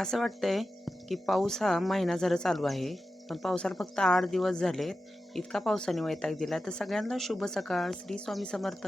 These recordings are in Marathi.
असं वाटतंय की पाऊस हा महिना जरा चालू आहे पण पावसाला फक्त आठ दिवस झालेत इतका पावसाने वैताग दिला. तर सगळ्यांना शुभ सकाळ. श्री स्वामी समर्थ.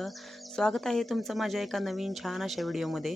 स्वागत आहे तुमचं माझ्या एका नवीन छान अशा व्हिडिओमध्ये.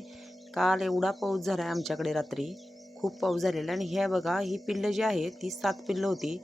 काल एवढा पाऊस झाला आहे आमच्याकडे रात्री. खूप पाऊस झालेला आणि हे बघा ही पिल्लं जी आहे ती सात पिल्लं होती.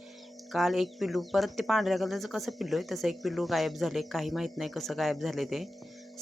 काल एक पिल्लू परत ते पांढऱ्या कलरचं कसं पिल्लू आहे तसं एक पिल्लू गायब झाले. काही माहीत नाही कसं गायब झाले ते.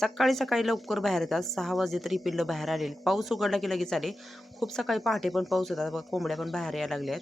सकाळी सकाळी लवकर बाहेर येतात. सहा वाजले तरी पिल्लं बाहेर आलेली. पाऊस उघडला की लगेच आले. खूप सकाळी पहाटे पण पाऊस होता बघा कोंबड्या पण बाहेर यायला लागल्यात.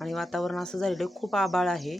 आणि वातावरण असं झालेलं आहे खूप आबाळ आहे.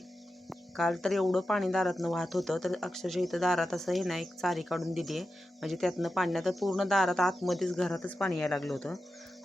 काल तर एवढं पाणी दारातनं वाहत होतं तर अक्षरशः इथं दारात असं हे ना एक चारी काढून दिली आहे. म्हणजे त्यातनं पाण्यात पूर्ण दारात आतमध्येच घरातच पाणी यायला लागलं होतं.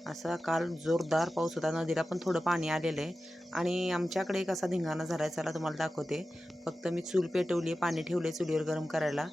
असा काल जोरदार पाऊस होता. नदीला पण थोडं पाणी आलेलं आहे. आणि आमच्याकडे एक असा धिंगाणा झाला आहे चला तुम्हाला दाखवते. फक्त मी चूल पेटवली आहे पाणी ठेवले चुलीवर गरम करायला.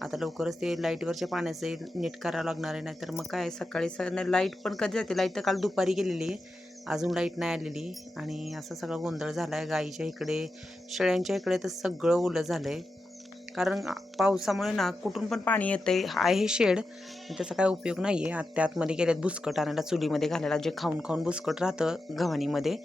आता लवकरच ते लाईटवरच्या पाण्याचं नीट करावं लागणार आहे नाहीतर मग काय सकाळी स लाइट पण कधी जाते लाइट तर काल दुपारी गेलेली आहे. अजून लाइट नाही आलेली. आणि असा सगळा गोंधळ झाला आहे गाईच्या इकडे शेळ्यांच्या इकडे तर सगळं ओलं झालं आहे कारण पावसामुळे ना कुठून पण पाणी येतं आहे आहे शेड त्याचा काय उपयोग नाही आहे आत्या आतमध्ये गेल्यात बुसकट आणायला चुलीमध्ये घालायला जे खाऊन खाऊन बुसकट राहतं गव्हाणीमध्ये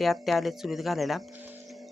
ते आत्या आले चुलीत घालायला.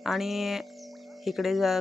आणि इकडे ज-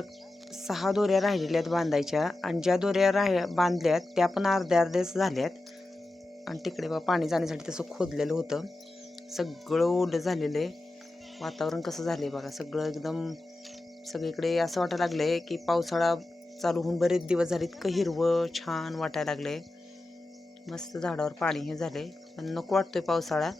सहा दोऱ्या राहिलेल्या आहेत बांधायच्या आणि ज्या दोऱ्या राह बांधल्यात त्या पण अर्ध्या अर्ध्याच झाल्यात. आणि तिकडे बा पाणी जाण्यासाठी तसं खोदलेलं होतं. सगळं ओलं झालेलं आहे. वातावरण कसं झालं आहे बघा सगळं एकदम सगळीकडे असं वाटायला लागलं आहे की पावसाळा चालू होऊन बरेच दिवस झाले इतकं हिरवं छान वाटायला लागलं आहे मस्त झाडावर पाणी हे झाले पण नको वाटतो आहे पावसाळा.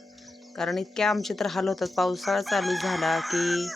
कारण इतक्या आमचे तर हाल होतात. पावसाळा चालू झाला की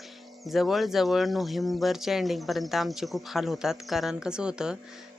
जवळजवळ नोव्हेंबरच्या एंडिंगपर्यंत आमचे खूप हाल होतात. कारण कसं होतं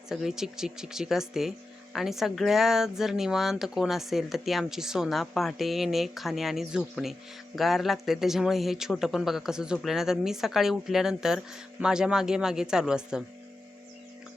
सगळी चिकचिक चिकचिक असते. आणि सगळ्या जर निवांत कोण असेल तर ती आमची सोना पहाटे येणे खाणे आणि झोपणे. गार लागते त्याच्यामुळे हे छोटं पण बघा कसं झोपलं नाही तर मी सकाळी उठल्यानंतर माझ्या मागे मागे चालू असतं.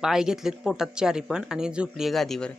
पाय घेतलेत पोटात चारी पण आणि झोपली आहे गादीवर.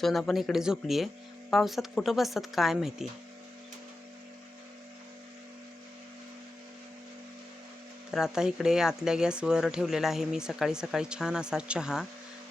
सोना पण इकडे झोपली आहे पावसात कुठं बसतात काय माहिती तर आता इकडे आतल्या गॅसवर ठेवलेला आहे मी सकाळी सकाळी छान असा चहा.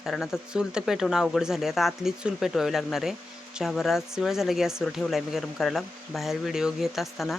कारण आता चूल तर पेटवणं अवघड झाली आता आतलीच चूल पेटवावी लागणार आहे. चहा बराच वेळ झाला गॅसवर ठेवला आहे मी गरम करायला. बाहेर व्हिडिओ घेत असताना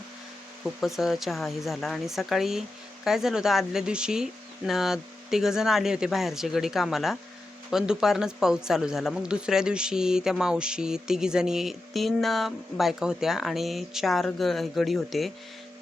खूपच चहा हे झाला. आणि सकाळी काय झालं होतं? आदल्या दिवशी न तिघंजण आले होते बाहेरचे गडी कामाला. पण दुपारनंच पाऊस चालू झाला. मग दुसऱ्या दिवशी त्या मावशी तिघीजणी तीन बायका होत्या आणि चार ग गडी होते.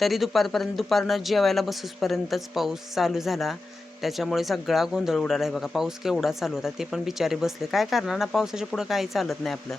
तरी दुपारपर्यंत दुपारनं जेवायला बसूसपर्यंतच पाऊस चालू झाला. त्याच्यामुळे सगळा गोंधळ उडाला. आहे बघा पाऊस केवढा चालू होता ते पण बिचारे बसले. काय करणार ना पावसाच्या पुढं काही चालत नाही आपलं.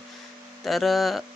तर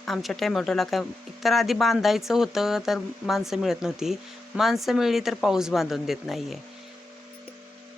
आमच्या टॅमॅटोला काय एकतर आधी बांधायचं होतं तर माणसं मिळत नव्हती. माणसं मिळली तर पाऊस बांधून देत नाही आहे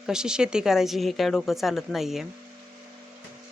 कशी शेती करायची हे काय डोकं चालत नाही आहे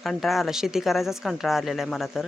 कंटाळा आला. शेती करायचाच कंटाळा आलेला आहे मला तर.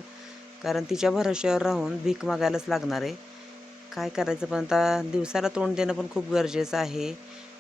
कारण तिच्या भरोश्यावर राहून भीक मागायलाच लागणार आहे. काय करायचं पण आता दिवसाला तोंड देणं पण खूप गरजेचं आहे.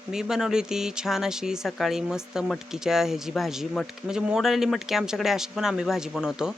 मी बनवली ती छान अशी सकाळी मस्त मटकीच्या ह्याची भाजी मटकी म्हणजे मोड आलेली मटकी आमच्याकडे अशी पण आम्ही भाजी बनवतो.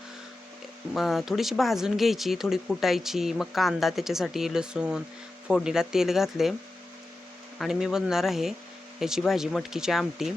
थोडीशी भाजून घ्यायची थोडी कुटायची मग कांदा त्याच्यासाठी लसूण फोडणीला तेल घातले. आणि मी बनणार आहे याची भाजी मटकीची आमटी.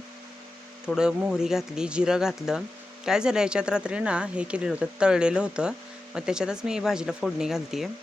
थोडं मोहरी घातली जिरं घातलं. काय झालं याच्यात रात्री ना हे केलेलं होतं तळलेलं होतं. मग त्याच्यातच मी भाजीला फोडणी घालते आहे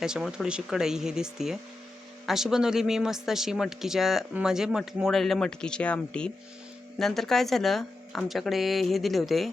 त्याच्यामुळे थोडीशी कढई हे दिसते अशी बनवली मी मस्त अशी मटकीच्या म्हणजे मट मोडलेल्या मटकीची आमटी. नंतर काय झालं आमच्याकडे हे दिले होते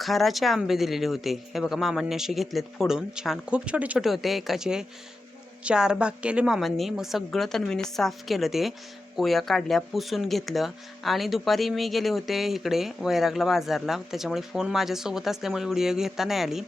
खाराचे आंबे दिलेले होते. हे बघा मामांनी असे घेतलेत फोडून. छान खूप छोटे छोटे होते. एकाचे चार भाग केले मामांनी. मग सगळं तन्वीने साफ केलं ते. कोया काढल्या पुसून घेतलं. आणि दुपारी मी गेले होते इकडे वैरागला बाजारला. त्याच्यामुळे फोन माझ्यासोबत असल्यामुळे व्हिडिओ घेता नाही आली.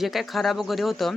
जे काय खराब वगैरे होतं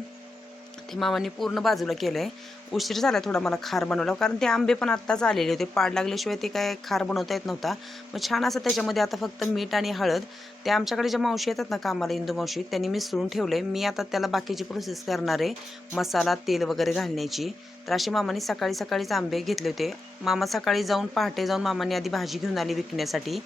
हे मामांनी पूर्ण बाजूला केलं आहे उशीर झाला थोडा मला खार बनवला कारण ते आंबे पण आत्ताच आलेले होते. पाड लागल्याशिवाय ते काय खार बनवता येत नव्हता. मग छान असं त्याच्यामध्ये आता फक्त मीठ आणि हळद. ते आमच्याकडे ज्या मावशी येतात ना कामाला इंदू मावशी त्यांनी मिसळून ठेवले मी आता त्याला बाकीची प्रोसेस करणार आहे. मसाला तेल वगैरे घालण्याची. तर असे मामाने सकाळी सकाळीच आंबे घेतले होते. मामा सकाळी जाऊन पहाटे जाऊन मामाने आधी भाजी घेऊन आली विकण्यासाठी.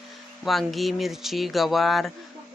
वांगी मिरची गवार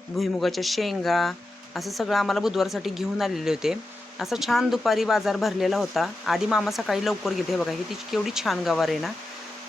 भुईमुगाच्या शेंगा असं सगळं आम्हाला बुधवारसाठी घेऊन आलेले होते. असं छान दुपारी बाजार भरलेला होता. आधी मामा सकाळी लवकर घेते. बघा की तिची केवढी छान गवार आहे ना.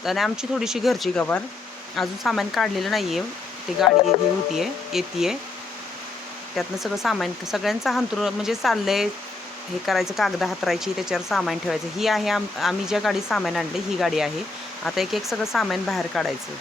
तर आणि आमची थोडीशी घरची गवार. अजून सामान काढलेलं नाही आहे ते गाडी हे होती आहे येते त्यातनं सगळं सामान सगळ्यांचं हंतरू म्हणजे चाललंय हे करायचं कागद हातरायची त्याच्यावर सामान ठेवायचं. ही आहे आम आम्ही ज्या गाडी सामान आणले ही गाडी आहे. आता एक एक सगळं सामान बाहेर काढायचं.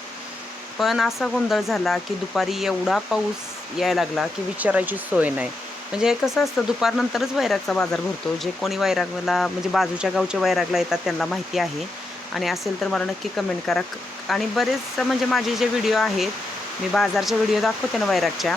पण असा गोंधळ झाला की दुपारी एवढा पाऊस यायला लागला की विचारायची सोय नाही. म्हणजे कसं असतं दुपारनंतरच वैरागचा बाजार भरतो. जे कोणी वैरागला म्हणजे बाजूच्या गावच्या वैरागला येतात त्यांना माहिती आहे. आणि असेल तर मला नक्की कमेंट करा. आणि बरेच म्हणजे माझे जे व्हिडिओ आहेत मी बाजारचे व्हिडिओ दाखवते ना वैरागच्या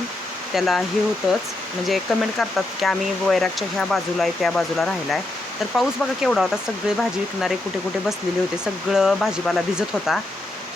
त्याला हे होतंच. म्हणजे कमेंट करतात की आम्ही वैरागच्या ह्या बाजूला आहे त्या बाजूला राहिला आहे तर पाऊस बघा केवढा होता. सगळे भाजी विकणारे कुठे कुठे बसलेले होते. सगळं भाजीपाला भिजत होता.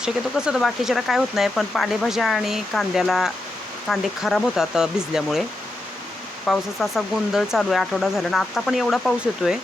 शक्यतो कसं होतं बाकीच्याला काय होत नाही पण पालेभाज्या आणि कांद्याला कांदे खराब होतात भिजल्यामुळे. पावसाचा असा गोंधळ चालू आहे आठवडा झाला आणि आत्ता पण एवढा पाऊस येतोय.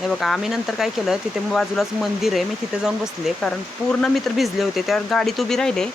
हे बघा आम्ही नंतर काय केलं तिथे बाजूलाच मंदिर आहे मी तिथे जाऊन बसले. कारण पूर्ण मी तर भिजले होते त्यावर गाडीत उभी राहिले.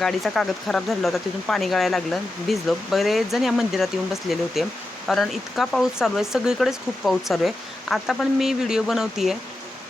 गाडीचा कागद खराब झालेला होता तिथून पाणी गळायला लागलं भिजलो. बरेच जण या मंदिरात येऊन बसलेले होते. कारण इतका पाऊस चालू आहे सगळीकडेच खूप पाऊस चालू आहे. आता पण मी व्हिडिओ बनवते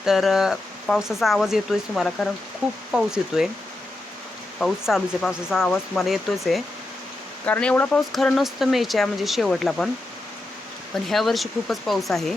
तर पावसाचा आवाज येतोय तुम्हाला कारण खूप पाऊस येतोय. पाऊस चालूच आहे पावसाचा आवाज तुम्हाला येतोच आहे. कारण एवढा पाऊस खरं नसतं मेच्या म्हणजे शेवटला पण. पण ह्या वर्षी खूपच पाऊस आहे.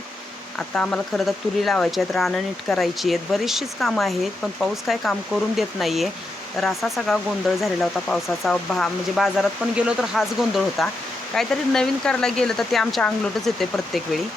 आता आम्हाला खरं तर तुरी लावायची आहेत रानं नीट करायची आहेत. बरीचशीच कामं आहेत पण पाऊस काय काम करून देत नाही आहे तर असा सगळा गोंधळ झालेला होता पावसाचा. भा म्हणजे बाजारात पण गेलो तर हाच गोंधळ होता. काहीतरी नवीन करायला गेलं तर ते आमच्या अंगलोटच येते प्रत्येक वेळी.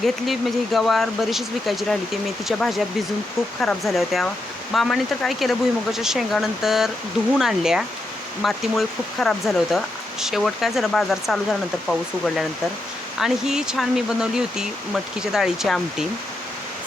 घेतली म्हणजे गवार बरीचशीच विकायची राहिली ती मेथीच्या भाज्या भिजून खूप खराब झाल्या होत्या. मामाने तर काय केलं भुईमुगाच्या शेंगानंतर धुवून आणल्या. मातीमुळे खूप खराब झालं होतं. शेवट काय झालं बाजार चालू झाल्यानंतर पाऊस उघडल्यानंतर आणि ही छान मी बनवली होती मटकीच्या डाळीची आमटी.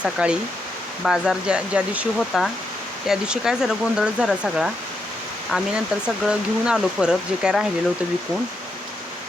सकाळी बाजार ज्या ज्या दिवशी होता त्या दिवशी काय झालं गोंधळच झाला सगळा. आम्ही नंतर सगळं घेऊन आलो परत जे काय राहिलेलं होतं विकून.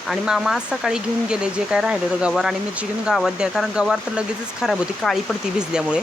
आणि मामा आज सकाळी घेऊन गेले जे काय राहिलं होतं गवार आणि मिरची घेऊन गावात द्या कारण गवार तर लगेचच खराब होती काळी पडती भिजल्यामुळे.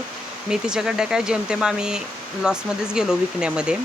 मेथीच्या गड्ड्या काय जेमतेम आम्ही लॉसमध्येच गेलो विकण्यामध्ये.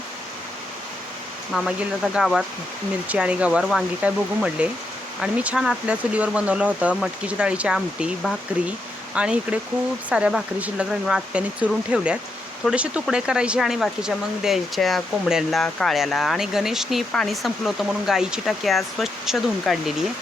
मामा गेले आता गावात मिरची आणि गवार. वांगी काय बघू म्हणले. आणि मी छान आतल्या चुलीवर बनवलं होतं. मटकीच्या डाळीची आमटी भाकरी आणि इकडे खूप साऱ्या भाकरी शिल्लक राहिल्या. आत्याने चुरून ठेवल्यात. थोडेसे तुकडे करायचे आणि बाकीच्या मग द्यायच्या कोंबड्यांना काळ्याला. आणि गणेशनी पाणी संपलं होतं म्हणून गाईची टाकी आज स्वच्छ धुवून काढलेली आहे.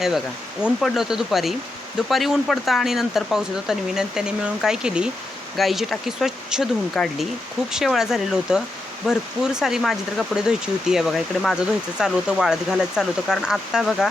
हे बघा ऊन पडलं होतं दुपारी. दुपारी ऊन पडतं आणि नंतर पाऊस येतो. तन्वीनं त्याने मिळून काय केली? गाईची टाकी स्वच्छ धुवून काढली. खूप शेवळा झालेलं होतं. भरपूर सारी माझी तर कपडे धुवायची होती. हे बघा इकडे माझं धुवायचं चालू होतं वाळत घालायचं चालू होतं. कारण आत्ता बघा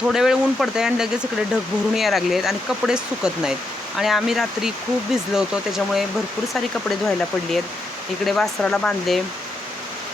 थोड्या वेळ ऊन पडतं आहे आणि लगेच इकडे ढग भरून यायला आहेत आणि कपडेच सुकत नाहीत. आणि आम्ही रात्री खूप भिजलो होतो त्याच्यामुळे भरपूर सारी कपडे धुवायला पडली आहेत. इकडे वासराला बांधले.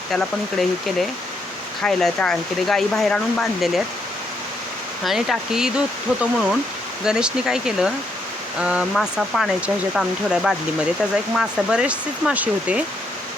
त्याला पण इकडे हे केले खायला त्या हे केले गाई बाहेर आणून बांधलेले आहेत. आणि टाकी धुत होतो म्हणून गणेशने काय केलं मासा पाण्याच्या ह्याच्यात आणून ठेवला आहे बादलीमध्ये. त्याचा एक मासा बरेचसेच मासे होते.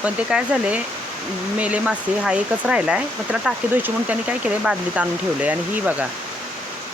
पण ते काय झाले मेले मासे हा एकच राहिला आहे मग त्याला टाकी धुवायची म्हणून त्यांनी काय केलं बादलीत आणून ठेवलं आहे आणि ही बघा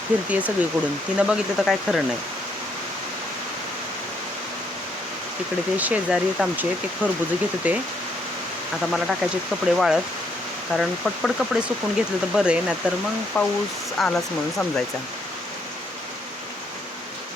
फिरतीये सगळीकडून. तिनं बघितलं तर काय खरं नाही. तिकडे ते शेजारी आहेत आमचे ते खरबुजं घेत होते. आता मला टाकायचे कपडे वाळत. कारण पटपट कपडे सुकून घेतले तर बरं आहे नाहीतर मग पाऊस आलाच म्हणून समजायचा.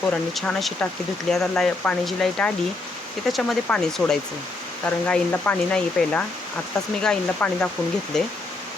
पोरांनी छान अशी टाकी धुतली. आता लाय पाण्याची लाइट आली की त्याच्यामध्ये पाणी सोडायचं. कारण गाईंना पाणी नाही पहिला आत्ताच मी गाईंना पाणी दाखवून घेतले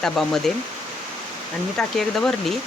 टबामध्ये आणि ही टाकी एकदा भरली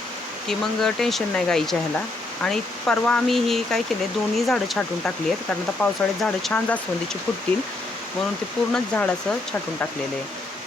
की मग टेन्शन नाही गाईच्या ह्याला. आणि परवा आम्ही ही काय केले दोन्ही झाडं छाटून टाकली आहेत. कारण आता पावसाळ्यात झाडं छान जास्वंदीची फुटतील. म्हणून ते पूर्णच झाडाचं छाटून टाकलेलं. आहे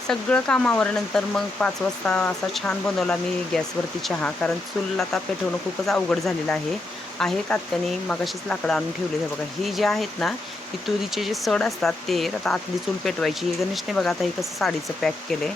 सगळं कामावर नंतर मग पाच वाजता असा छान बनवला मी गॅसवरती चहा कारण चूल आता पेटवणं खूपच अवघड झालेलं आहे. आहे तात्याने मगाशीच लाकडं आणून ठेवले आहे बघा. ही जे आहेत ना ही तुरीचे जे सड असतात ते आता आतली चूल पेटवायची. गणेशने बघा आता हे कसं साडीचं पॅक केले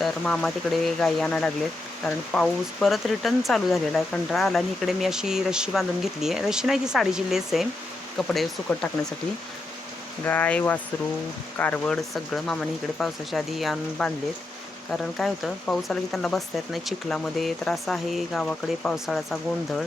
तर मामा तिकडे गाई आणायला लागलेत कारण पाऊस परत रिटर्न चालू झालेला आहे. कंटाळा आला आणि इकडे मी अशी रश्शी बांधून घेतली आहे. रश्शी नाही ती साडीची लेस आहे कपडे सुकट टाकण्यासाठी. गाय वासरू कारवड सगळं मामाने इकडे पावसाच्या आधी आणून बांधलेत. कारण काय होतं पाऊस आला की त्यांना बसता येत नाही. चिखलामध्ये तर असं आहे गावाकडे पावसाळ्याचा गोंधळ.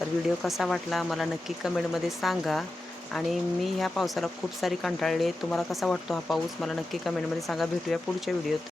तर व्हिडिओ कसा वाटला मला नक्की कमेंटमध्ये सांगा. आणि मी ह्या पावसाला खूप सारी कंटाळले. तुम्हाला कसा वाटतो हा पाऊस? मला नक्की कमेंटमध्ये सांगा. भेटूया पुढच्या व्हिडिओत.